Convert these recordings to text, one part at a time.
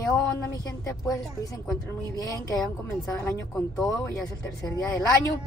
¿Qué onda mi gente? Pues espero que se encuentren muy bien, que hayan comenzado el año con todo, ya es el tercer día del año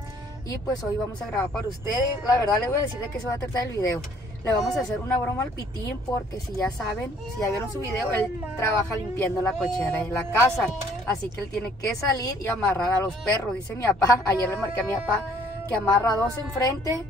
y pues hoy vamos a grabar para ustedes. La verdad les voy a decir de qué se va a tratar el video. Le vamos a hacer una broma al Pitín porque si ya saben, si ya vieron su video, él trabaja limpiando la cochera de la casa. Así que él tiene que salir y amarrar a los perros. Dice mi papá, ayer le marqué a mi papá que amarra dos enfrente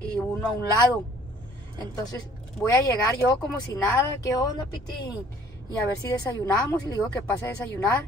y uno a un lado. Entonces voy a llegar yo como si nada, ¿qué onda Pitín? Y a ver si desayunamos y le digo que pase a desayunar.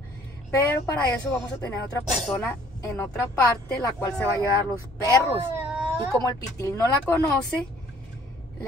Pero para eso vamos a tener otra persona en otra parte, la cual se va a llevar los perros. Y como el Pitín no la conoce,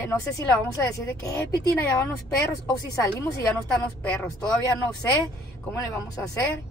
no sé si le vamos a decir de que, eh, Pitina, van los perros, o si salimos y ya no están los perros. Todavía no sé cómo le vamos a hacer.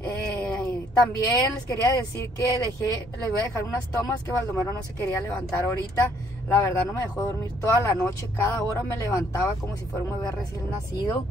Eh, también les quería decir que dejé, les voy a dejar unas tomas que Baldomero no se quería levantar ahorita. La verdad no me dejó dormir toda la noche, cada hora me levantaba como si fuera un bebé recién nacido.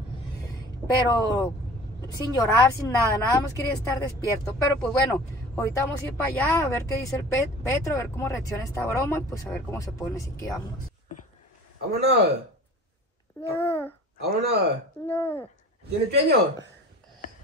Pero sin llorar, sin nada, nada más quería estar despierto. Pero pues bueno, ahorita vamos a ir para allá a ver qué dice el Petro, a ver cómo reacciona esta broma y pues a ver cómo se pone, así que vamos. ¡Vámonos! No, ¡Vámonos! no, ¿Tiene sueño?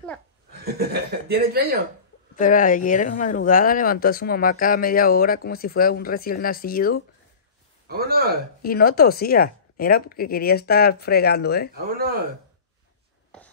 no. ¿Tiene sueño? Pero ayer en la madrugada levantó a su mamá cada media hora como si fuera un recién nacido ¡Vámonos! y no tosía. Era porque quería estar fregando, ¿eh? ¡Vámonos!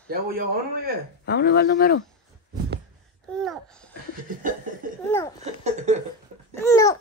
Ya voy yo, vámonos, oye. Vámonos, Baldomero. No. No. No.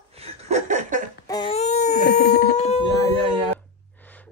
Ya, ya, ya.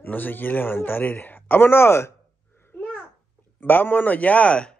No se quiere levantar, Ere. ¡Vámonos! No. ¡Vámonos ya!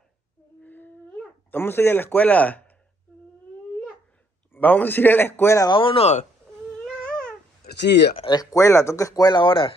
Vamos a ir a la escuela. Vamos a ir a la escuela, vámonos. Sí, escuela, toca escuela ahora.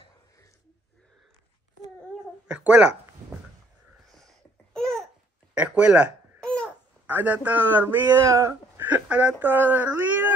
Escuela. Escuela. Anda todo dormido. Anda todo dormido.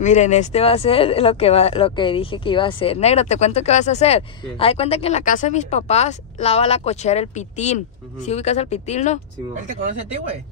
Miren, este va a ser lo que va, lo que dije que iba a hacer. Negro, te cuento qué vas a hacer. ¿Qué? Hay cuenta que en la casa de mis papás lava la cochera el pitín. Ujú. ¿Sí ubicas al pitín, no? ¿Él te conoce a ti, güey?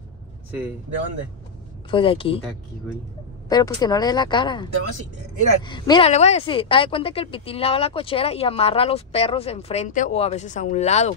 Sí. ¿De dónde? Pues de aquí. De aquí, güey. Pero pues que no le dé la cara. Te vas a... Mira, Mira, le voy a decir, hay cuenta que el pitín lava la cochera y amarra a los perros enfrente o a veces a un lado.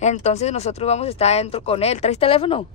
Entonces nosotros vamos a estar adentro con él. ¿Traes teléfono?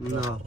No.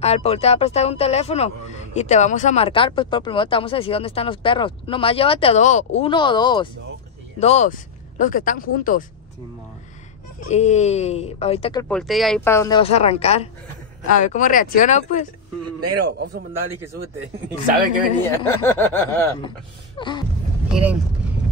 Al Paul te va a prestar un teléfono y te vamos a marcar, pues pero primero te vamos a decir dónde están los perros. Nomás llévate dos, uno o dos. Dos, los que están juntos. Y ahorita que el Paul te diga ahí para dónde vas a arrancar. A ver cómo reacciona, pues. Negro, vamos a mandarle y que súbete. Ni sabe que venía. Miren,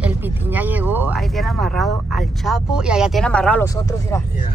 el pitín ya llegó, ahí tiene amarrado al Chapo y allá tiene amarrado a los otros, mira. Mira.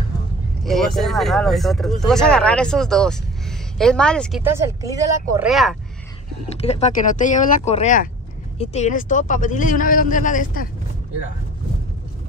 Y Tú allá vas a tiene amarrado a los ese- otros. tú vas a a agarrar esos dos. Es más, les quitas el clip de la correa para que no te lleves la correa. Y te vienes todo, papá. Dile de una vez dónde es la de esta. Mira.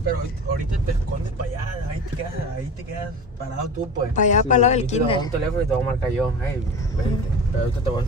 Pero ahorita- te escondes para allá, ahí te quedas, ahí te quedas parado tú, pues. Para allá, para el lado del Y te voy a un kinder. teléfono y te voy a marcar yo. Hey, vente. Pero ahorita te vas.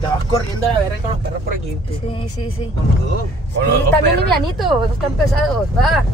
Te vas corriendo a la verga con los perros por aquí. tú. Sí, sí, sí. Con los dos. Los Sí, están bien livianitos, no están pesados, va.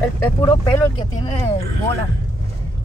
El, es puro pelo el que tiene bola.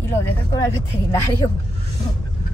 Y los dejas con el veterinario.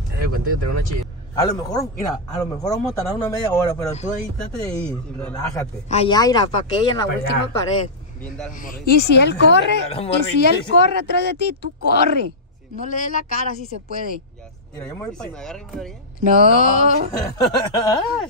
Te das cuenta que tengo una chida. A lo mejor, mira, a lo mejor vamos a tardar una media hora, pero tú ahí, trate de ir, relájate. Allá irá, para aquella en la Pa' última allá. pared. Bien. Y si él corre, y si él corre atrás de ti, tú corre. No le des la cara si se puede. Ya está. Mira, yo me voy ¿Y para si me agarra y me daría? No.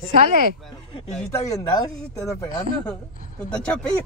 Sale. Bueno, pues, Y si está bien dado, si te está pegando. Tú estás chapillo.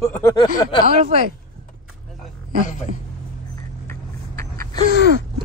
Vámonos pues.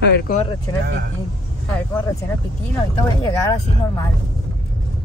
A ver cómo reacciona el Ya. pitín. A ver cómo reacciona el pitín. Ahorita voy a llegar así normal.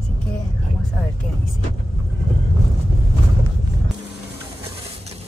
Así que vamos a ver qué dice.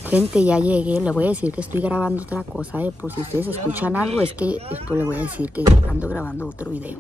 Gente, ya llegué. Le voy a decir que estoy grabando otra cosa. eh, Por si ustedes escuchan algo, es que después le voy a decir que ando grabando otro video.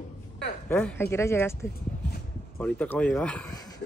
¿Eh? ¿A qué hora llegaste? Ahorita acabo de llegar.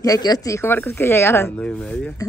¿Y a qué hora te dijo Marcos que llegaras? nueve y media.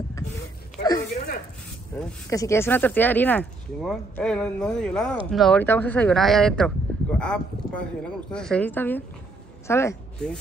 Que si quieres una tortilla de harina. Simón, eh, no, no has desayunado. No, ahorita vamos a desayunar allá adentro. Ah, para desayunar con ustedes. Sí, está bien. ¿Sabes? Sí.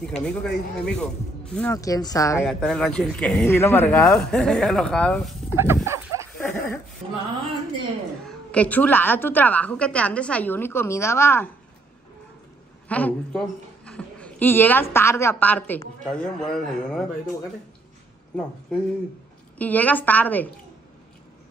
¿Y Jamico qué dice Jamico? No, quién Allá sabe. está en el rancho del que vino amargado, enojado. Qué chulada tu trabajo que te dan desayuno y comida, va. Me gustó. Y llegas tarde aparte. Está bien, bueno el desayuno. ¿eh? No, sí. Y llegas tarde.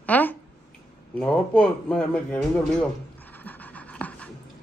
¿Eh? No, pues me, me quedé bien dormido.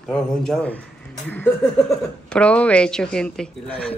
Estaba hinchado. Provecho, gente.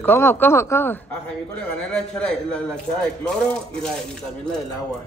¿Cómo, cómo, cómo? A Jaimico le gané la echada de, la, la de cloro y, la, y también la del agua.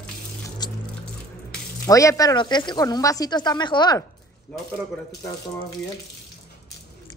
Oye, pero ¿no crees que con un vasito está mejor? No, pero con esto está, está más bien.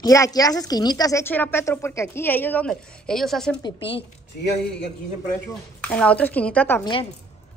Mira, aquí las esquinitas hecho ir a Petro, porque aquí ellos donde ellos hacen pipí. Sí, ahí, aquí siempre he hecho. En la otra esquinita también.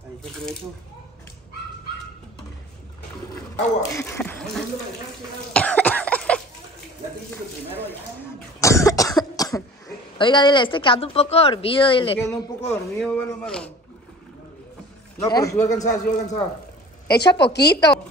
Ahí siempre he hecho. Agua. Oiga, dile, este que anda un poco dormido, Es que dile. ando un poco dormido, bueno, malo. No, pero sí voy a cansar, sí voy a cansar. Echa poquito.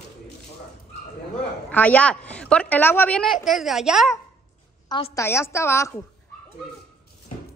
Allá. Porque el agua viene desde allá hasta allá, hasta abajo.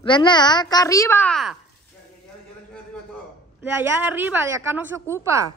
Ven de acá arriba. De allá de arriba, de acá no se ocupa.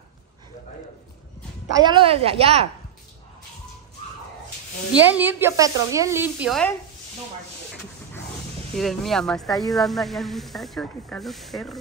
Cállalo desde allá. Bien limpio, Petro, bien limpio, ¿eh? Miren, mi mamá está ayudando ahí al muchacho a quitar los perros.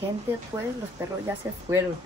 Gente, pues, los perros ya se fueron.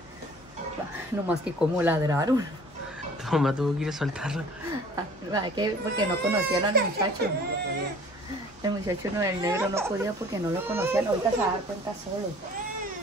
No más que como ladraron. Tu mamá tuvo que ir a soltarlo. Que porque no conocían al muchacho. El muchacho no, el negro no podía porque no lo conocían. Ahorita se va a dar cuenta solo.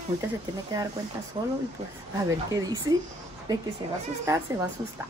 Ahorita se tiene que dar cuenta solo y pues a ver qué dice. De que se va a asustar, se va a asustar.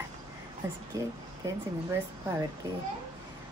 Así que quédense viendo esto para ver qué,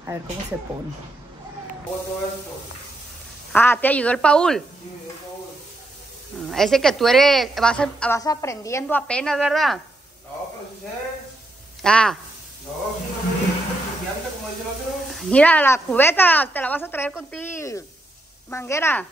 a ver cómo se pone. Ah, te ayudó el Paul. Mm, Ese que tú eres, vas, a- vas aprendiendo apenas, ¿verdad? No, pero sí sé. Ah, No, sí, no soy principiante, como dice el otro. mira, la cubeta te la vas a traer contigo, manguera.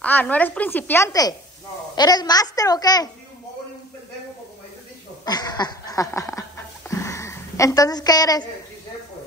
Ah, ¿no eres principiante? No. ¿Eres máster o qué? Soy un bobo y un pendejo, como dice el dicho. Entonces, ¿qué eres? Sí sé, pues.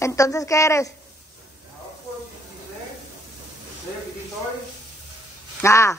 Entonces, ¿qué eres? No, pues, sí sé. Sé lo que sí soy. Ah.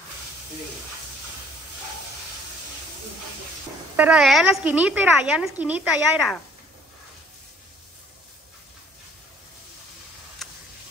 Pero de allá en la esquinita, mira, allá en la esquinita, allá era.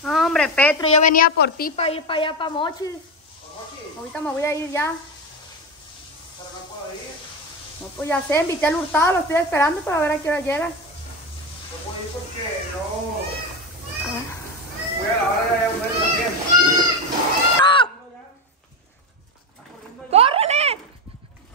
No, hombre, Petro, yo venía por ti para ir para allá, para Mochis. Ahorita me voy a ir ya. No, pues ya sé, invité al hurtado, lo estoy esperando para ver a qué hora llega. No puedo ir porque no. Voy a lavar allá un también. ¡Córrele!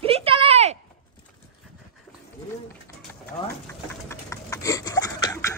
¡Grítale!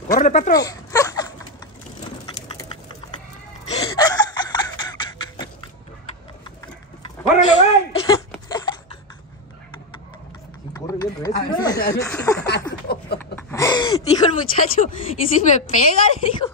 ¡Córrele, Petro! ¡Córrele, güey! Sí, corre bien, recio. Dijo el muchacho, ¿y si me pega? Le dijo.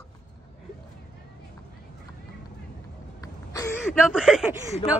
No puede. No.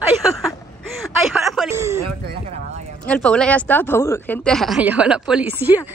Allá va, allá va la policía. El Paul ya está, Paul. Gente, allá va la policía.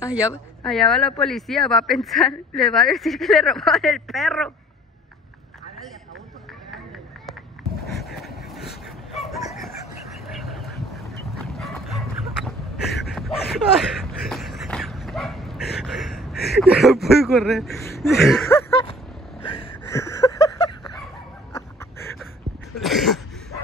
Allá, va- allá va la policía. Va a pensar, le va a decir que le robaron el perro. Ya no puedo correr.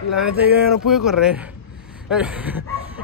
La neta yo ya no pude correr. El,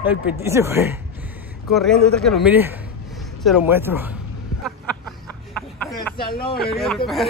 el petit se fue corriendo. Ahorita que lo mire, se lo muestro.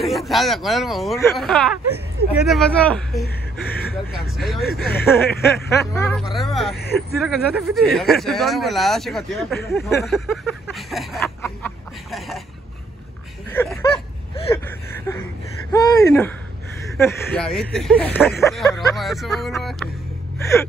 ¿Estás de acuerdo, favor? ¿Qué te pasó? Te alcancé, ¿ya viste? ¿Qué bueno correr, va? ¿Sí lo cansaste, petit? Yo alcancé de ¿Dónde? volada, chico, tío. Ay, no. Ya viste. La broma, eso, uno.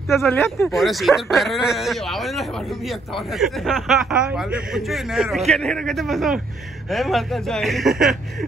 ¿Te soleaste? Pobrecito, el perro le llevaba en los un billetón. Vale mucho dinero. ¿Qué negro? ¿Qué te pasó? Eh, me alcanzó ahí.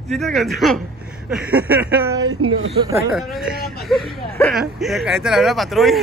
¿Sí te alcanzó? Ay, no. Le caíste la patrulla.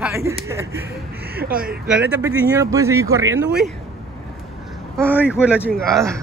Ay, la neta, Petiño no puede seguir corriendo, güey. Ay, hijo de la chingada.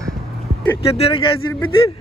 ¿Qué tiene que decir, Petín?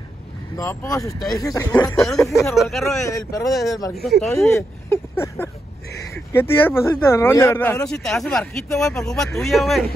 No, pues me asusté. Dije, dije, se robó el carro del el perro de- del Marquito Estoy. ¿Qué te iba a pasar si te agarró, de verdad? Si te hace barquito, güey, por culpa tuya, güey.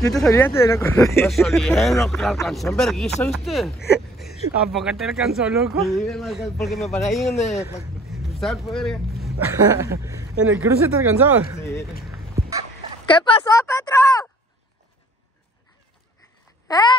¿Sí te salías de la corrida? Me solía, lo, lo alcancé en vergüenza, ¿viste? ¿A poco te alcanzó, loco? Sí, porque me paré ahí donde. ¿En el cruce te alcanzó? Sí. ¿Qué pasó, Petro? ¿Eh?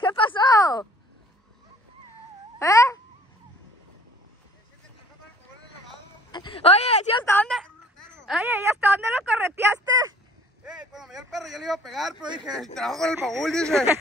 ¿Qué pasó? ¿Eh? Oye, ¿y hasta dónde? Oye, ¿y hasta dónde lo correteaste? Eh, cuando me dio el perro ya le iba a pegar, pero dije, trabajo con el paúl, dice.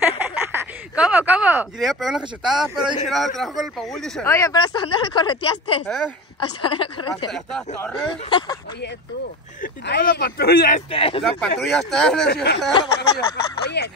¿Cómo, cómo? Y le iba a pegar unas cachetadas, pero dije, no, trabajo con el paúl, dice. Oye, pero ¿hasta dónde lo correteaste? ¿Eh? ¿Hasta dónde lo correteaste? hasta las torres. Oye, tú. ¿Y toda la patrulla este? La patrulla está, le decía, está la patrulla. Oye,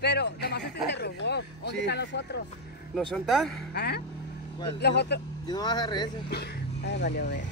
pero nomás este se robó. ¿Dónde Sí. están los otros? ¿No son tan? ¿Ah? ¿Cuál? Los otros. Yo no agarré ese. Ay, valió ver.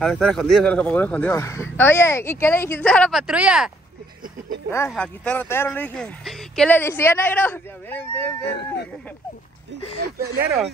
Ha de estar escondido, se los apagó escondido. Oye, ¿y qué le dijiste a la patrulla? Eh, aquí está el ratero, le dije. ¿Qué le decía, negro? Decía, ven, ven, ven. Claro,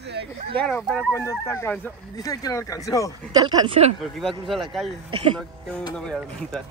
claro, pero cuando te alcanzó, dice que lo alcanzó. Te alcanzó. Porque iba a cruzar la calle. No, que no me iba a montar.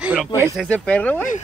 Pero pues ese perro, güey.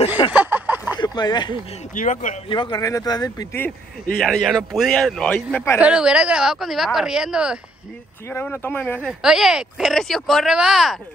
Iba, cor- iba corriendo atrás del pitín y ya, ya no pude, ya, no, ahí me paré. Pero hubiera grabado cuando iba Ah. corriendo. Sí, sí grabé una toma y me hace... Oye, qué recio corre, va.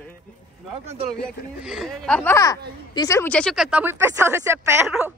No, cuando lo vi aquí. Papá, dice el muchacho que está muy pesado ese perro.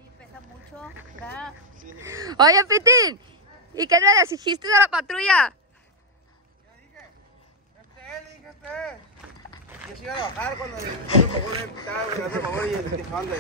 Oye, Pitín, ¿y qué le dijiste a la patrulla? Le dije, este. Yo se iba a bajar cuando el favor estaba dando el favor y el tejón de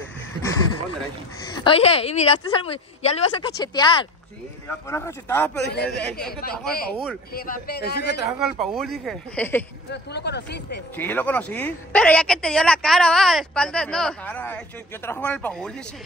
derecho. Oye, y miraste al mu- ya lo ibas a cachetear. Sí, le iba a poner una cachetada, pero dije, es es que trabaja con el paúl. Le va a pegar Es el que el- trabaja con el paúl, dije. Pero tú lo conociste. Sí, lo conocí. Pero ya que te dio la cara, va, de espaldas, la no. cara, Yo, yo trabajo con el paúl, dice.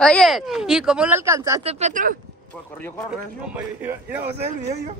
Oye, ¿y cómo lo alcanzaste, Petro? Pues corrió, corrió. Mira, vamos a ver el video, yo.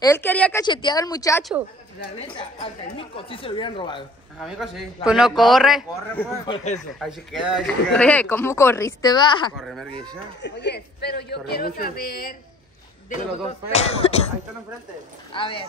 Él quería cachetear al muchacho. La neta, al técnico sí se lo hubieran robado. Amigo, sí. Pues no corre. Corre, pues. Ahí se queda, ahí se queda. Oye, ¿cómo corriste, va? Corre, merguisa. Oye, pero yo quiero saber de De los dos otros perros. Ahí están enfrente. A ver,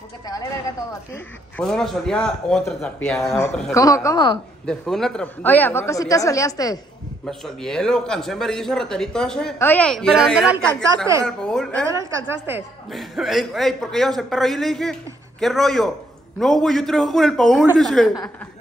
porque te vale verga todo a ti. Pues una solía, otra trapeada, otra. ¿Cómo, cómo? Después una trapeada. Oye, ¿a poco sí te soleaste? Me solié, lo cansé en vergüenza raterito ese. Oye, ¿pero dónde lo que- que alcanzaste? paúl, ¿Dónde lo ¿eh? alcanzaste? Me dijo, ey, ¿por qué llevas el perro ahí? Le dije, ¿qué rollo? No, güey, yo trabajo con el paúl, dice.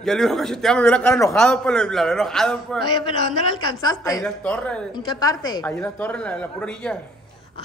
Ya le dijo cacheteado, me vio la cara enojado, pues, la veo enojado, pues. Oye, ¿pero dónde lo Ahí en alcanzaste? las torres. ¿En qué parte? Ahí en las torres, en la, en la pura orilla.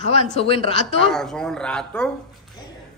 Avanzó buen rato. Son un rato.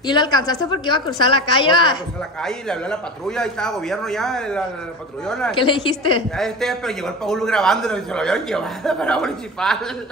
Y lo alcanzaste porque iba a cruzar la calle, crucé a la calle y le hablé a la patrulla, ahí estaba gobierno ya, la, la, la patrullona. ¿Qué le dijiste? Ya este, pero llegó el Paul grabando y se lo habían llevado para municipal.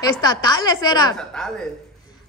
Estatales eran. Estatales.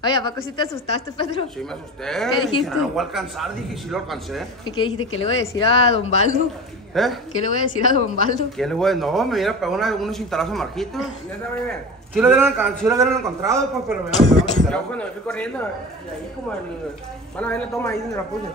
Oye, ¿a poco sí te asustaste, Pedro? Sí, me asusté. ¿Qué dijiste? Dije, no lo voy a alcanzar, dije, sí lo alcancé. ¿Y qué dijiste? ¿Qué le voy a decir a Don Baldo? ¿Eh? ¿Qué le voy a decir a Don Baldo? ¿Quién le voy a No, me hubiera pegado una- unos cintalazos marquitos. Neta, bebé. Sí lo hubieran, sí lo hubieran encontrado, pues, pero me Yo cuando me fui corriendo, y ahí como el... Van a ver la toma ahí donde la puse.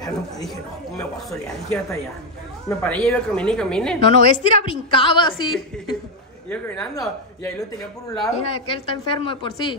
Ya no, dije, no, me voy a solear, dije hasta allá. Me paré y iba caminé y caminé. No, no, este era brincaba así. Iba caminando y ahí lo tenía por un lado. Mira, que él está enfermo de por sí.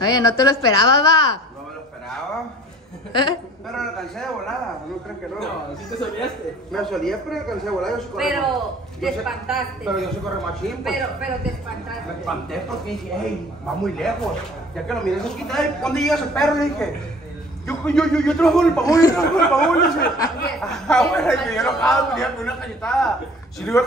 Oye, no te lo esperabas, va. No me lo esperaba. ¿Eh? Pero lo alcancé de volada, no creen que no. No, sí te soleaste. Me solía, pero alcancé de volada. Yo corro Pero más- te yo sé- espantaste. Pero yo soy corre machín, pues. Pero, pero te Me espantaste. espanté porque dije, hey, va muy lejos. Ya que lo miré cerquita, hey, ¿dónde llega ese perro? Le dije, yo, yo, yo, yo trabajo en el paúl, yo trabajo en el paúl. Dice, ah, bueno, y yo enojado, quería con una cachetada. Sí, le iba a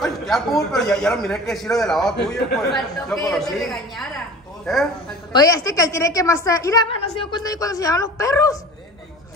cachetear, pues, pero ya, ya lo miré que sí lo del lavado tuyo, pues. Lo conocí. regañara. ¿Eh? Oye, este que él tiene que más. Mira, man, no se dio cuenta de cuando se llevaban los perros.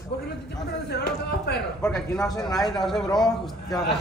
¿Por qué no te te cuenta de los perros? Porque aquí no hacen nada, no hace broma, pues ya.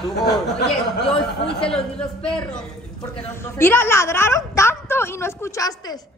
Oye, yo fui y se los di los perros. Porque no, no Mira, ladraron tanto y no escuchaste.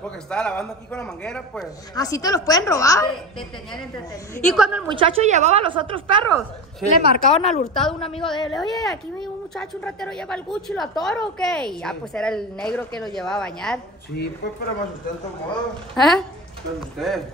Porque estaba lavando aquí con la manguera, pues. Así te los pueden robar. Te tenían entretenido. Y cuando el muchacho llevaba a los otros perros, Sí. le marcaban al hurtado un amigo de él, oye, aquí vi un muchacho, un ratero lleva el Gucci, lo atoro, ¿o qué? Y ya, pues era el negro que lo llevaba a bañar. Sí, pues, pero me asusté de todos modos. ¿Eh? Me asusté.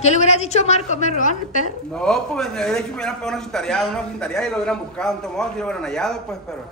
¿Qué le hubieras dicho, Marco? ¿Me roban el perro? No, pues de hecho me hubieran pegado una cintareada, una cintareada y lo hubieran buscado en todos modos, y lo hubieran hallado, pues, pero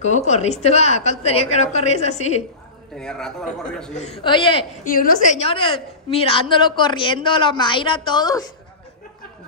¿Cómo corriste, va? ¿Cuánto tenía que no corrías así? tenía rato que no corría así. Oye, y unos señores mirándolo, corriendo, la Mayra, todos.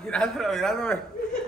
Mirándolo, mirándome.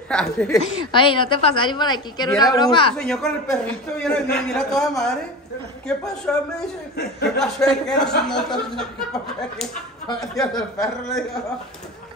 Así. Oye, no te pasaría por aquí que era una broma. un señor con el perrito, viera, viera toda madre. ¿Qué pasó? Me dice. ¿Qué pasó? ¿Qué era? Si no estás ¿Qué pasó? ¿Qué pasó? el perro le digo.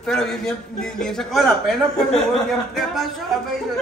Pero bien, bien, bien, sacó la pena, pues. me voy bien, ¿Qué pasó? Me dice.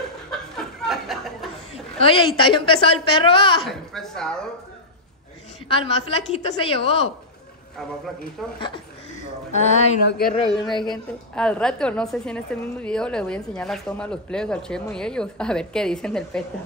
Oye, y está bien pesado el perro, va. Bien pesado. Al más flaquito se llevó. A más flaquito. Ay, no, qué reunión de gente. Al rato, no sé si en este mismo video les voy a enseñar las tomas a los plebes, al Chemo y ellos. A ver qué dicen del Petro.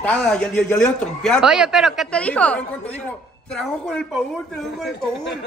Chitada, yo, yo, yo le iba a trompear. Oye, pero ¿qué te dijo? En cuanto dijo, trabajo con el paúl, trabajo con el paúl.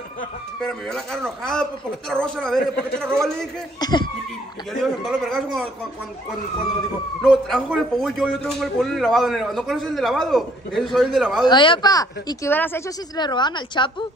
Pero me vio la cara enojada, pues, ¿por qué te lo robas a la verga? ¿Por qué te lo robas? Le dije. Y, y- y yo le iba a soltar los vergazos cuando, cuando, cuando, cuando, me dijo, no, trabajo con el paúl, yo, yo trabajo con el paúl en el lavado. En el lavado. ¿No conoces el de lavado? Ese soy el de lavado. Oye, pa, ¿y qué hubieras hecho si le robaban al Chapo?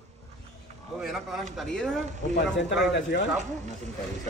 Me viene a pagar la quintarida. O para el centro de habitación.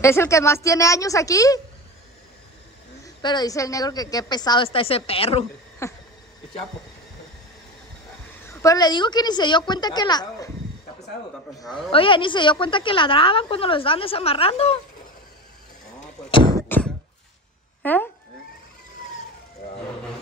Es el que más tiene años aquí. Pero dice el negro que qué pesado está ese perro. Chapo. Pero le digo que ni se dio cuenta que la... Está pesado. Está pesado. Oye, ni se dio cuenta que ladraban cuando los estaban desamarrando. ¿Eh?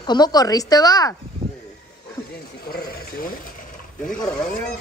¿Cómo corriste, va? Yo sí corro recio.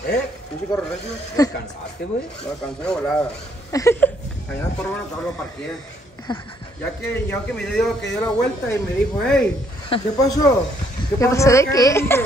¿Eh? Yo sí corro recio. ¿Descansaste, güey? Lo alcancé de volada. Bueno lo parqué. Ya que, ya que me dio, que dio la vuelta y me dijo, hey, ¿qué pasó? ¿Qué pasó de acá?" qué? Dije,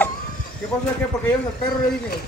¿Qué pasó de qué? Porque llevas al perro, le dije.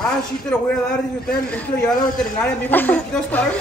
Ah, sí, te lo voy a dar, dice usted. Esto lo lleva a la veterinaria, amigo, y me quiero estar.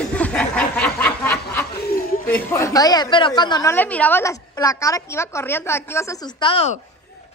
Oye, pero cuando no le mirabas la, la cara que iba corriendo, aquí ibas asustado.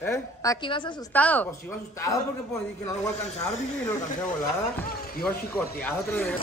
¿Eh? Aquí ibas asustado. Pues iba asustado porque pues, dije, no lo voy a alcanzar, dije, y lo alcancé de volada. Iba chicoteado otra vez.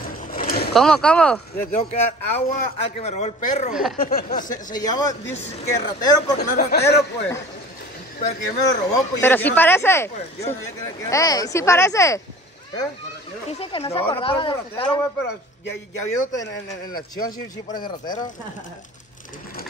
¿Cómo, cómo? Le tengo que dar agua al que me robó el perro. Se, se llama, dice que ratero porque no es ratero, pues. Pero que me lo robó, pues. Pero yo- sí yo no parece. sabía, pues. Yo no sabía que era- que era Eh, ¿sí parece? ¿Eh? Dice que no, se No, no acordaba parece de ratero, güey, pero ya, ya viéndote en, en- en la acción, sí, sí parece ratero.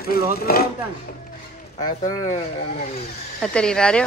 Pero los otros no están. Ahí están en el, en el Veterinario.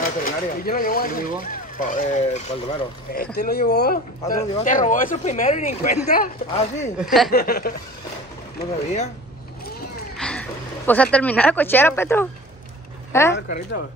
¿Y quién lo lo llevó? Pa- eh, Baldomero. Este lo llevó. ¿Ah, tú lo Te, robó eso primero y ni en cuenta. Ah, sí. No sabía. Pues a terminar la cochera, Petro. Ah, ¿Eh? el carrito.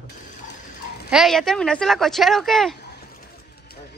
¿Eh? ¿Ya terminaste la cochera o qué? Aquí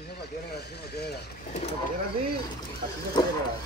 se patiera, así se patiera. Se patiera así, así se patiera.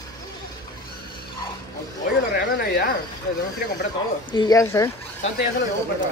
Oye, lo regalan de Navidad. Le tenemos que ir a comprar todo. Y ya sé. Santa ya se lo llevó, perdón.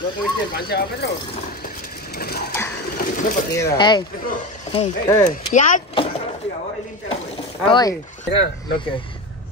¿No tuviste el pancha, va, Pedro? Así se patiera. Ey. Ey. Eh. Ya. Ah, Oye. Mira lo que.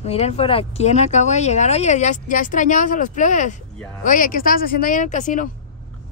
Miren por a quién acabo de llegar. Oye, ¿ya, ya extrañabas a los plebes? Ya. Oye, ¿qué estabas haciendo ahí en el casino?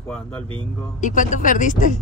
Jugando al bingo. ¿Y cuánto perdiste?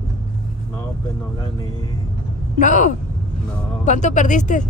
No, pues no gané. No. No. ¿Cuánto perdiste?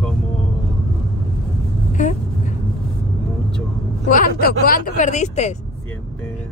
Como ¿Eh? mucho. ¿Cuánto? ¿Cuánto perdiste? 100 pesos.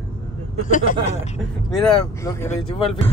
Mira lo que le hicimos al fin.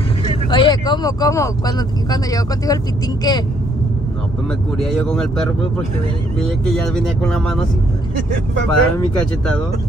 Oye, ¿cómo? ¿Cómo? Cuando, cuando llegó contigo el pitín, ¿qué? No, pues me cubría yo con el perro, pues, porque ve- veía que ya venía con la mano así, para darme mi cachetador.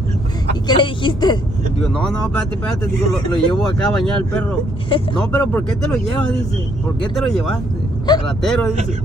¿Y qué le dijiste? Digo, no, no, espérate, espérate, digo, lo, lo llevo acá a bañar al perro. No, pero ¿por qué te lo llevas? Dice, ¿por qué te lo llevaste? Ratero, dice.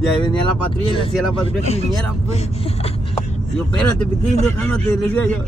Y ahí venía la patrulla y le hacía a la patrulla que viniera, pues. Digo, espérate, Pitín, no, cálmate, le decía yo.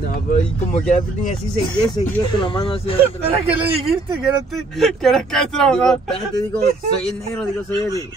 No, pero y como que era Pitín así seguía, seguía con la mano así. ¿Para qué le dijiste que eras, que eras acá Digo, trabajador? espérate, digo, soy el negro, digo, soy el,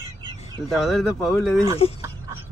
el trabajador de Paul, le dije.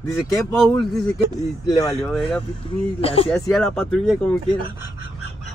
Dice, ¿qué Paul? Dice, ¿qué? Y le valió verga, Pitín, y le hacía así a la patrulla como quiera.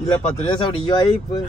Y la patrulla se brilló ahí, pues.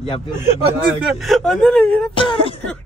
Y ya, yo, ¿Dónde, aquí. se- ¿Dónde le hubiera pegado?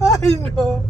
Ay, no.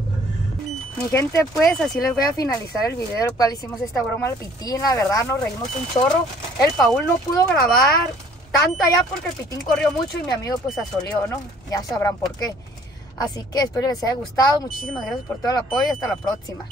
Mi gente, pues así les voy a finalizar el video, el cual hicimos esta broma al pitín. La verdad, nos reímos un chorro. El Paul no pudo grabar tanta ya porque el pitín corrió mucho y mi amigo pues asoleó, ¿no? Ya sabrán por qué. Así que espero les haya gustado. Muchísimas gracias por todo el apoyo y hasta la próxima.